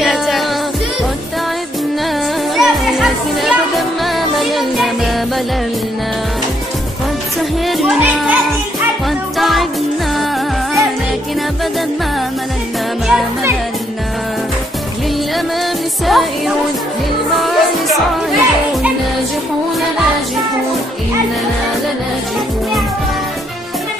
ونيته وتعبنا لكن أبدا ما مللنا ما مللنا قد سهرنا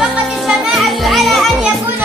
اجتهدنا على أن يكون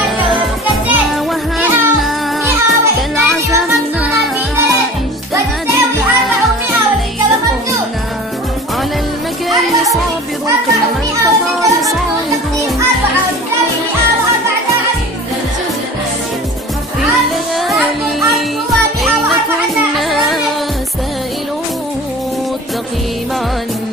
اجتهدنا ليكنا على المكان صابر قمم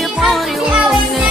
everybody wanted.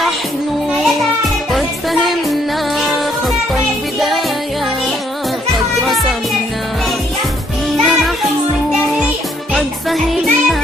نحن قد فهمنا خط البداية قد رسمنا أين نحن قد فهمنا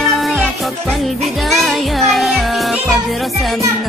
خط البداية قد رسمنا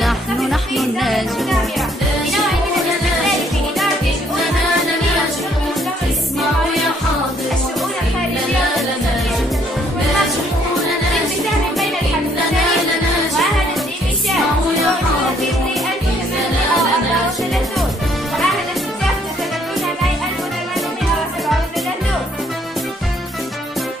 نحن نحن الناجحون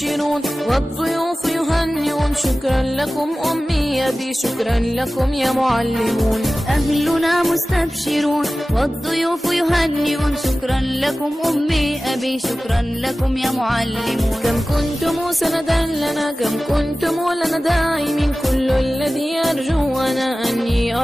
مستبشرون والضيوف يهنئون. شكرا لكم أمي أبي شكرا لكم يا معلمون. أهلنا مستبشرون. والضيوف يهنئون. شكرا لكم أمي أبي. شكرا لكم يا معلمون. كم كنتم سندا لنا كم كنتم لنا داعمين.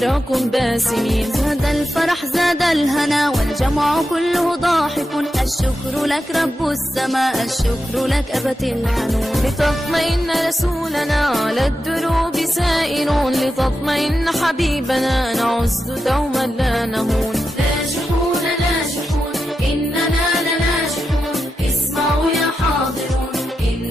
أني أراكم باسمين. زاد الفرح زاد الهنا والجمع كله ضاحك. الشكر لك رب السماء الشكر لك أبت الحنون. لتطمئن رسولنا على الدروب سائرون. لتطمئن حبيبنا نعز دوما لا نهون